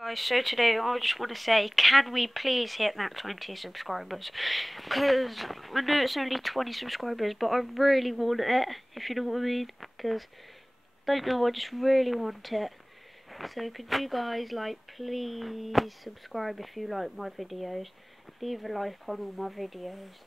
Guys, so today I just want to say, can we please hit that 20 subscribers? Because I know it's only 20 subscribers, but I really want it, if you know what I mean. Because, don't know, I just really want it. So could you guys, like, please subscribe if you like my videos. Leave a like on all my videos.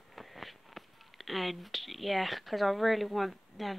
And, yeah, because I really want them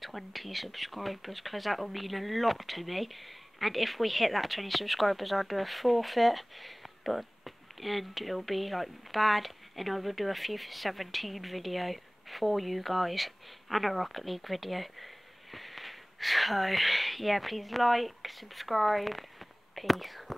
20 subscribers, because that will mean a lot to me and if we hit that 20 subscribers I'll do a forfeit. But and it'll be like bad. And I will do a FIFA 17 video for you guys and a Rocket League video. So yeah please like subscribe. Peace